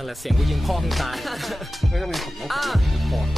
นั่นแหละเสียงกูยิงพ่อมึงตายไม่ต้องเป็นผมต้องอ่าก่อน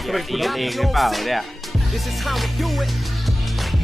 เหี้ยตีกันเองหรือเปล่าเนี่ย This is how we do it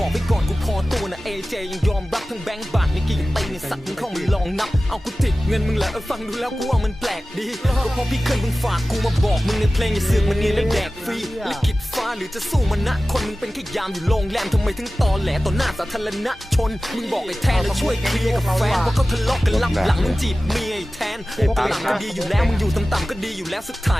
บอกไปก่อนกูพอตัวนะ AJ ยังยอมรับทั้งแบงค์บาทในกี่ตีในสัตว์มึงเข้ามาลองนับ เอากูติดเงินมึงแหละเออฟังดูแล้วกูว่ามันแปลกดีก็เพราะพี่เคยมึงฝากกูมาบอกมึงในเพลงอย่าเสือกมันเนียนและแดกฟรีลิขิตฟ้าหรือจะสู้มันนะคนมึงเป็นแค่ยามอยู่โรงแรมทำไมถึงตอแหลต่อหน้าสาธารณชนมึงบอกไอ้แทนแล้วช่วยเคลียร์กับแฟนว่าเขาทะเลาะกันลับหลังมึงจีบเมียไอ้แทนพวกหลังก็ดีอยู่แล้วมึงอยู่ต่ำๆก็ดีอยู่แล้วสุดท้า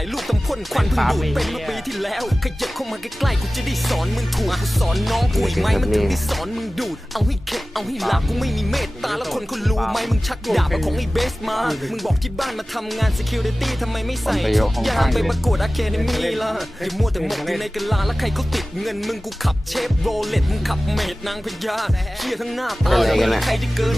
ยลูกตำพ่นควันเพิ่งดูดเป็นเมื่อปีที่แล้วขยับเข้ามาใกล้ๆกูจะได้สอนมึงถูกกูสอนน้องกูอีกไหมมันถึงได้สอนมึงดูดเอาให้เข็ดเอาให้หลับกูไม่มีเมตตาแล้วคนเขารู้ไหมมึงชักดาบเอาของไอ้เบสมา มึงบอกที่บ้านมาทำงาน security ทำไมไม่ใส่ชุดยางไปประกวดอะเคเดมี่ล่ะอย่ามัวแต่หมกอยู่ในกะลาแล้วใครเขาติดเงินมึงกูขับเชฟโรเลตมึงขับเมดนางพญาเชี่ยทั้งหน้าตาเลยใครจะเกิน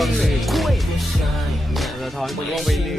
มึงคุยสะท้อนกูล่วงไปลืม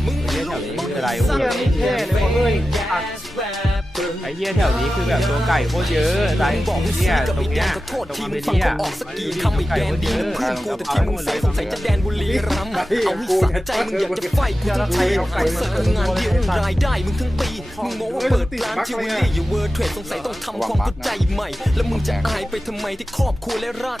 มึงไอ้เหี้ยแถวนี้คืออะไรเหี้ยไม่เท่เลยว่ะเฮ้ยอัด ไอ้เหี้ยแถวนี้คือแบบตัวไก่โคตรเยอะไรมึงบอกมึงเนี่ซื้ยอกับตรไอ้งแดเนี้ยนก็โทษตรงทีมึนี้งฟังเนี่ยเขาออกสกีคำไอ้แดนดีมึงเพื่อนกูแต่ที่มึงใส่สงสัยจะแดนบุรีรัมย์เอาให้สะใจมึงอยากจะไฟกูทั้งทีคอนเสิร์ตงานเดียวรายได้มึงทั้งปีมึงมองว่าเปิดร้านจิวเวลรี่อยู่เวิร์เทรดสงสัยต้องทำความเข้าใจใหม่ แล้วมึงจะอายไปทำไมที่ครอบครัวและราก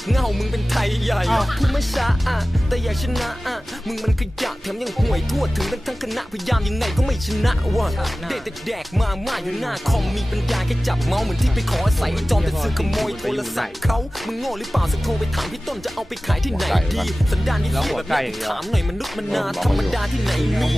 เหง้ามึงเป็นไทยใหญ่พูดไม่ช้าอะแต่อยากชนะอะมึงมันขยะแถมยังห่วยทั่วถึงทั้งทั้งคณะพยายามยังไงก็ไม่ชนะว่ะเด็กแต่แดกมาม่าอยู่หน้าคอมมีปัญญาแค่จับเมาส์เหมือนที่ไปขออาศัยไอ้จอมแต่ซื้อขโมยโทรศัพท์เขามึงโง่หรือเปล่าสักโทรไปถามพี่ต้นจะเอาไปขายที่ไหนดี สันดานนี่เหี้ยแบบนี้กูถามหน่อยมนุษย์มันนาธรรมดาที่ไหนมี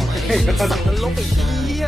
สัตว์นรกไอ้เหี้ย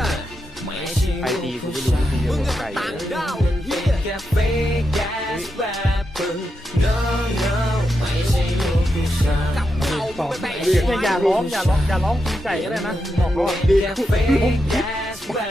ไม่ใช่ไอตีกูไม่รู้กูตีเยมึอะงกว่าอะไก่ต่างดาวเฮียแค่เฟกแกสแรปเปอร์ no no ไม่ใช่ลูกผู้ชายกับเขามึงไปแบ่งเนี่ยอย่าร้องอย่าร้องอย่าร้องตีไก่ก็ได้นะบอกเขาว่าดี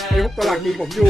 ไอ้พวกตัวหลักดีผมอยู่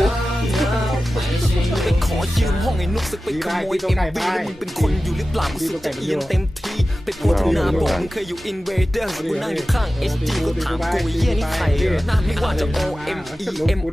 ไปขอยืมห้องไอ้นุกสึกไปขโมยเอ็มบีแล้วมึงเป็นคนอยู่หรือเปล่ากูสุดจะเอียนเต็มที่ไปโพธนาบอกมึงเคยอยู่อินเวเดอร์กูนั่งอยู่ข้าง SG ก็ถามกูเหี้ยนี่ใครหน้าไม่ว่าจะ O M E M O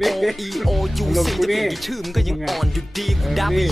E O U C จะเปลี่ยนกี่ชื่อมึงก็ยังอ่อนอยู่ดีกู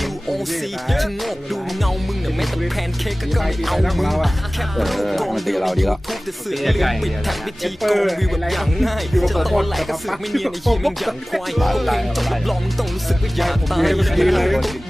W O C ชะโงกดูเงามึงเนี่ยแม้แต่แพนเค้กก็ไม่เอามึงแค่เปรูกองวิวในยูทูบจะสื่อเรื่องปิดแท็กวิธีโกงวิวแบบอย่างง่ายจะตอนไหลก็สึกไม่เนียนไอ้เหี้ยมึงอย่างควายเพลงจบรับรองมึงต้องรู้สึกว่าอยากตาย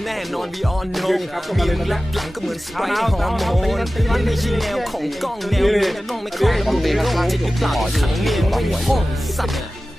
แน่นอน we all know มีมึงรับหลังก็เหมือนสไปร์ฮอร์โมนมันไม่ใช่แนวของกล้องแนวนี้น้องไม่คล้ายมึงเป็นโรคจิตหรือเปล่าที่ขังเนียนไว้ในห้องสัตว์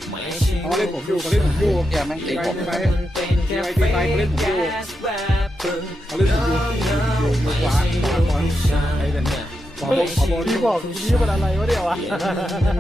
ไม่ใช่เขาเล่นผมอยู่เขาเล่นผมอยู่แกแม่งตีผมไปมันเป็นแค่เฟกแกสแรปเปอร์เขาเล่นผมอยู่อยู่มือขวาขวาก่อนไอ้เนี่ยขวาบนขวาบนพี่บอกพี่มันอะไรวะเดี๋ยววะ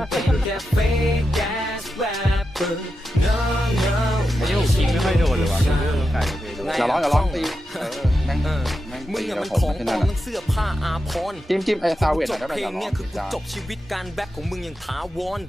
เป็นแค่เฟกแกสแรปเปอร์ no no ไอ้เหี้ยผมยิงไม่ค่อยโดนเลยวะเรื่องตัวไก่ โอเคโดนอย่าร้องอย่าร้องตีเออแม่งแม่งมึตีงอะกับมันผขอมงที่ปลนั่อนมน่ะทั้งเสื้อผ้าอาพรณ์ จิ้มจิ้มไอ้ซาเวทจหน่อบยได้ไหมเพลอย่างร้องเนี่ยคือกูจ้าจบชีวิตการแบ็คของมึงอย่างถาวร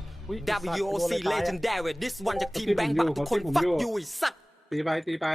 WOC Legendary this one จากทีมแบงค์บักทุกคน fuck you ไอ้สัตว์ตีไปตีไป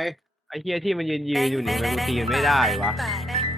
ไอ้เหี้ยที่มันยืนยืนอยู่นี่มันกูตีมันไม่ได้วะ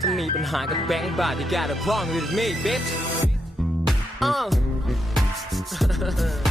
ถ้ามีปัญหากับแบงค์บาท you got a problem with me bitch อ้าวผมโ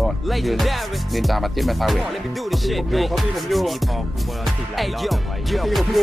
ดนยืน Legendary นินจามาจิ้มไอ้ซาเว Come ท on let me do this ตี shit ผมอยู่ man เขาตีผมอยู่ตีพอกูบอลติดหลายไอ้รอบโยไว้โย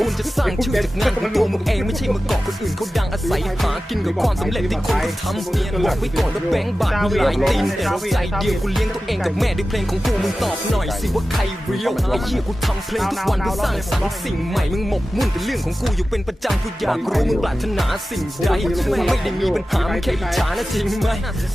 คุณจะสร้างชื่อจากงานของตัวมึงเองไม่ใช่มาเกาะคนอื่นเขาดังอาศัยหากินกับความสำเร็จที่คนเขาทำเนียนบอกไว้ก่อนว่าแบงค์บาทมีหลายตีนแต่เราใจเดียวกูเลี้ยงตัวเองกับแม่ด้วยเพลงของกูมึงตอบหน่อยสิว่าใครเรียวไอ้เหี้ยกูทำเพลงทุกวันเพื่อสร้างสรรค์สิ่งใหม่มึงหมกมุ่นแต่เรื่องของกูอยู่เป็นประจำกูอยากรู้มึงปรารถนาสิ่งใดมึงไม่ได้มีปัญหามึงแค่อิจฉานะจริงไหม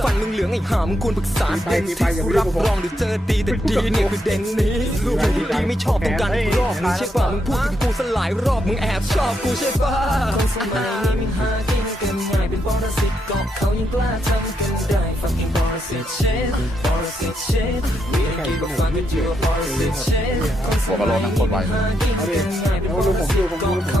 ฟันมึงเหลืองไอ้ห่ามึงควรปรึกษาเด่นที่กูรับรองหรือเจอดีแต่ดีเนี่ยคือเด่นนี้ลูกมึงดีๆไม่ชอบต้องการอีกรอบมึงใช่ป่ะมึงพูดถึงกูสลายรอบมึงแอบชอบกูใช่ป่ะคนสมัยนี้มันหากินกันง่ายเป็นบริสิทธิ์เกาะเขายังกล้าทำกันได้ fucking บริสิทธิ์ shit บริสิทธิ์ shit we don't give a fuck if you're บริสิทธิ์ shit คนสมัยนี้มันหากินกันง่ายเป็นบริสิทธิ์เกาะเขา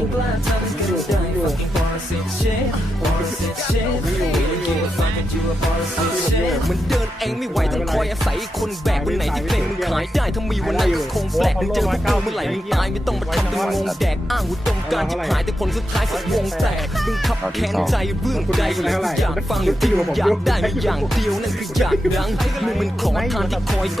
ยังกล้าทำกันได้ fucking บริสิทธิ์ shit บริสิทธิ์ shit we don't give a fuck if you're บริสิทธิ์ shit มันเดินเองไม่ไหวต้องคอยอาศัยคนแบกวันไหนที่เพลงมึงขายได้ถ้ามีวันนั้นก็คงแปลกมึงเจอพวกกูเมื่อไหร่มึงตายไม่ต้องมาทำเป็นงงแดกอ้างอุดมการที่หายแต่ผลสุดท้ายสุดวงแตกมึงขับแค้นใจเรื่องใดเลยกูอยากฟังหรือที่มึงอยากได้มีอย่างเดียวนั่นคืออยากดังมึงเป็นของทานที่คอยเก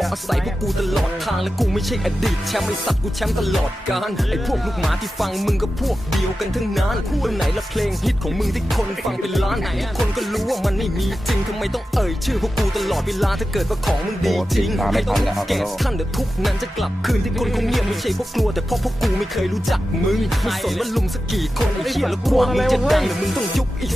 าะอาศัยพวกกูตลอดทางและกูไม่ใช่อดีตแชมป์ไอ้สัตว์กูแชมป์ตลอดกาลไอ้พวกลูกหมาที่ฟังมึงก็พวกเดียวกันทั้งนั้นตรงไหนละเพลงฮิตของมึงที่คนฟังเป็นล้านทุกคนก็รู้ว่ามันไม่มีจริงทำไมต้องเอ่ยชื่อพวกกูตลอดเวลาถ้าเกิดว่าของมึงดีจริงไม่ต้องแกะท่านเดี๋ยวทุกนั้นจะกลับคืนที่คนคงเงียบไม่ใช่เพราะกลัวแต่เพราะพวกกูไม่เคยรู้จักมึงไม่สนว่าลุมสักกี่คนไอ้เหี้ยแล้วกว่ามึงจะดังหรือมึงต้องยุบอีก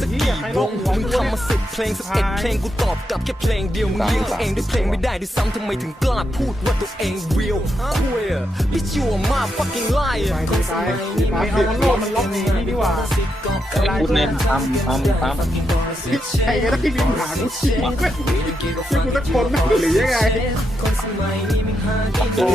สักกี่วงมึงทำมาสิบเพลงสิบเอ็ดเพลงกูตอบกลับแค่เพลงเดียวมึงเลี้ยงตัวเองด้วยเพลงไม่ได้ด้วยซ้ำทำไมถึงกล้าพูดว่าตัวเอง real queer bitch you are my fucking liar ไปไปไปเอามันล็อกมันล็อกนี่ดีกว่าพูดเน้นทำทำทำใครก็ได้ที่มีหากูจริงก็คือกูตะโกนไม่หรือยังไงโอ้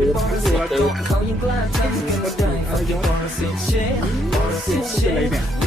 ดูแล้วอะไรเนี่ย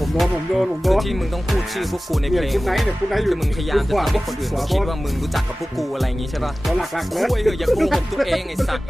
ผมโดนผมโดนผมโดคือนที่มึงต้องพูดชื่อพวกกูในเพเนี่ยลงคุณไนท์เนี่ยคุณไนท์อยู่คือมึงพยายามจะทำให้คนอื่นเขาคิดว่ามึงรู้จักกับพวกกูอะไรอย่างงี้ใช่ป่ะตัวหลักๆเลยคุยเถอะอย่าโกหกตัวเองไอ้สัตว์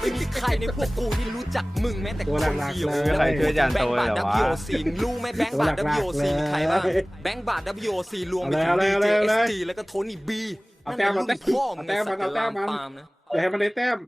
ไม่มีใครในพวกกูที่รู้จักมึงแม้แต่คนเดียวไม่มีใครช่วยจานแบโตงค์เลยบาทเหรอดับวะโยซีรู้ไหมแบงค์บาทดับโยซีมีใครบ้างแบงค์บาทดับโยซีรวมไปถึงดีเจเอสทีแล้วก็โทนี่บีเอาแต้มเอาแต้มพ่อมึงเอาแต้มมันเอาแต้มมันปาล์มนะอย่าให้มันได้แต้ม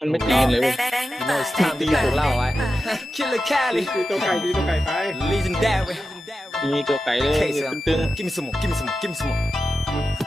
มันไม่ตีเลยเว้ยโน้ตทำดีของเราไว้ Killer Cali ตีตัวไก่ตีตัวไก่ไป Legendary มีตัวไก่เลยตึง Give me some more Give me some more Give me some more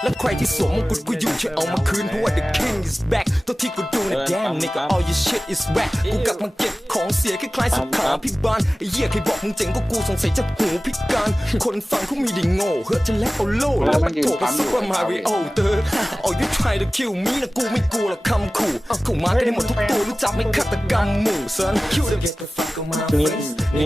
และใครที่สวมมงกุฎกูอยู่ช่วยเอามาคืนเพราะว่า the king is back ตัวที่กูดูนะ damn nigga all your shit is whack กูกลับมาเก็บของเสียคล้ายๆสุขาพิบาลไอ้เหี้ยใครบอกมึงเจ๋งก็กูสงสัยจะหูพิการ คนฟังเขามีดีโง่เฮ้ยจะแล้วเอาโล่แล้วมันโถกระซุปเปอร์มาริโอเตอร์ all you try to kill me นะกูไม่กลัวหรอกคำขู่เอาเข้ามากันให้หมดทุกตัวรู้จักไหม่ฆาตกรรมหมู่ son kill them get the fuck out my ๆนี่ face นี่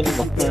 บอกมา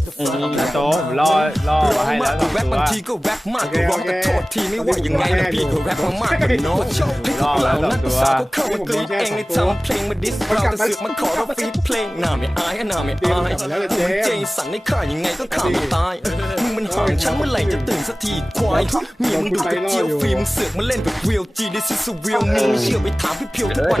อืมจานโตผมรอรอร้องให้มาแล้วกสก็องแรปตัวบางทีก็แรปมากก็ร้องแต่โทษทีไม่ว่ายังไงนะพี่ก็แรปมามากกว่าน้องให้พวกเรานั้นก็สาวก็เข้ามากรีดเองในทำเพลงมาดิสเราแต่เสือกมาขอเราฟีดเพลงหน้าไม่อายหน้าไม่อายมึงเจสันในข้ายังไงก็ข้าไม่ตายมึงมันห่างฉันเมื่อไหร่จะตื่นสักทีควายเมียมึงดูกระเจียวฟรีมึงเสือกมาเล่นแบบเรียลจีดิซิสเรียลมึงไม่เชื่อไปถามพี่เพียวทุกวัน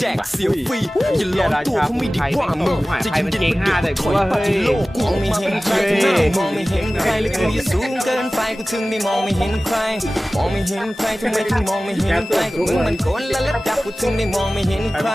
แจกเสียวฟรีอย่าหลอนตัวเขาไม่ดีว่ามึงจะยิงยิงไปเด็กถอยไปที่โลกกูมองไม่เห็นใครมองไม่เห็นใครเลยกูอสูงเกินไปกูถึงได้มองไม่เห็นใครมองไม่เห็นนใครทำไมถึงมองไม่เห็นใครก็มึงมันคนละระดับกูถึงได้มองไม่เห็นใคร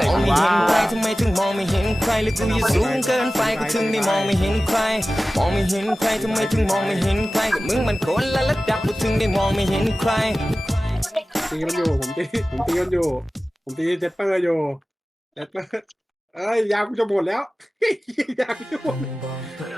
มองไม่เห็นใครทำไมถึงมองไม่เห็นใครเลยกูอย่าสูงเกินไปกูถึงได้มองไม่เห็นใคร มองไม่เห็นใครทำไมถึงมองไม่เห็นใครก็มึงมันคนละระดับกูถึงได้มองไม่เห็นใครตีมันอยู่ผมตีผมตีมันอยู่ ผมตีเจ็ตเปอร์อยู่เจ็ตเปอร์ เอ้ยยากูจะหมดแล้ว ยากูจะหมด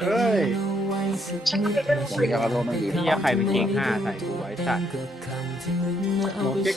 เอ้ยผมอยากเอาโลมันอยู่พี่ใครเป็นเก่งห้าใส่กูไว้สัตว์หมอเก๊ก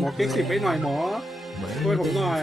หมอเก๊กสิบไว้หน่อยหมอช่วยผมหน่อย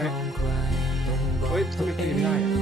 เฮ้ยทำไมตีไม่ได้อะ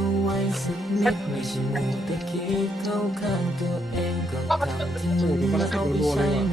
โอ้โหดูมันติดรัวๆเลยว่ะ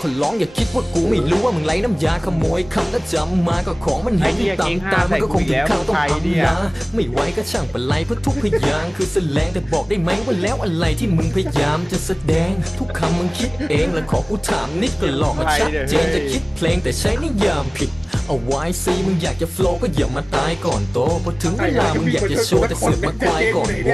คนร้องอย่าคิดว่ากูไม่รู้ว่ามึงไรน้ำยาขโมยคำแล้วจำมาก็ของมันเห็นตามตามันก็คงถึงข้าวต้องทำนะไม่ไหวก็ช่างปะไรเพราะทุกพยางค์คือแสลงแต่บอกได้ไหมว่าแล้วอะไรที่มึงพยายามจะแสดง ทุกคำมึงคิดเองและขอกูถามนิดก็หลอกมาชัดเจนจะคิดเพลงแต่ใช้นิยามผิด เอาไว้ซีมึงอยากจะโฟล์ก็อย่ามาตายก่อนโตพอถึงเวลามึงอยากจะโชว์แต่เสือกมาควายก่อนโ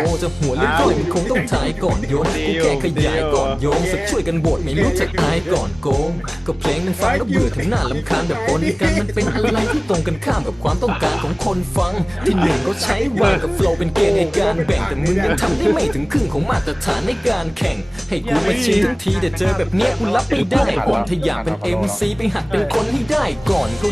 ง่จะหัวเลื่อยมึงคงต้องถ่ายก่อนโยนกูแค่ขยายก่อนโยงสักช่วยกันโบดไม่รู้จะตายก่อนโกงก็เพลงนึงฟังแล้วเบื่อถึงหน้าลำคาญแบบปนกันมันเป็นอะไรที่ตรงกันข้ามกับความต้องการของคนฟัง ที่หนึ่งก็ใช้วางกับโฟล์เป็นเกณฑ์ในการแบ่งแต่มึงยังทำได้ไม่ถึงครึ่งของมาตรฐานในการแข่ง ให้กูมาชี้ทั้งทีแต่เจอแบบเนี้ยกูรับไม่ได้ก่อนถ้าอยากเป็น MC ไปหัดเป็นคนให้ได้ก่อนเข้า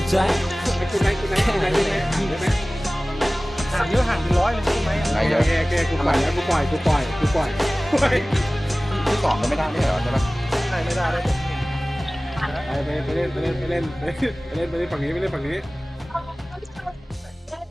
ใจไอ้กูไหนกูไหนกูไหนกูไหนกูไหนห่างเยอะห่างเป็นร้อยเลยใช่ไหมไหนโอเยอะเคโอเคกูปล่อยแล้วกูปล่อยกูปล่อยกูปล่อยที่สองก็ไม่ได้ไม่ใช่เหรอใช่ปะได้ไม่ได้ได้ไปไปเล่นไปเล่นไปเล่นไปเล่นไปเล่นฝั่งนี้ไปเล่นฝั่งนี้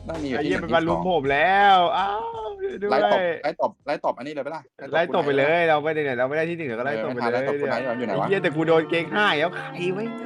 น่ามีอยู่ไอ้ที่เหี้ยหมันงมาลุมผมแล้วอ้าวด้วไล่ตบไล่ตบไล่ตบอันนี้เลยไปล่ะไล่ตบไปเลยเราไม่ได้เนี่ยเราไม่ได้ที่หนึ่งเราก็ไล่ตบไปเลยไล่ตบคนไหนอยู่ไหนไอ้วะเหี้ยแต่กูโดนเก่งห้าแล้วใครไว้ง่ายผีพ่อ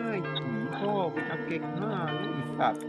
เป็นทำเก่งห้าไอ้สัตว์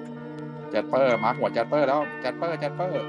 แจตเปอร์มาร์คหัวแจตเปอร์แล้วแจตเปอร์แจตเปอร์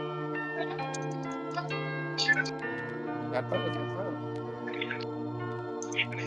แจตเปอร์แจตเปอร์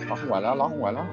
ล็อกหัวแล้วล็อกหัวแล้ว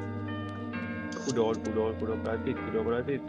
กูโดนกูโดนกูโดนกระติดกูโดนกระติด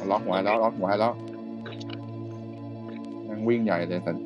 รล็อกหัวแล้วล็อกหัวแล้วยังวิ่งใหญ่เลยสัน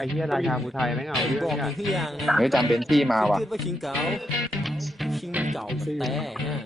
ไอ้เหี้ยราชาภูไทยแม่งเอาไอ้เรื่องบอกเนี่ยมีทุกอย่างเฮ้ยจำเป็นที่มาว่ะคิดว่าคิงเก่าคิงมันเก่าแต่ฮะ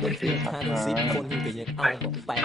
เป็นเพียงท่านสิบคนที่ก็ยังเอาบอกแต่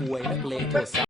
ป่วยนักเลงโทษ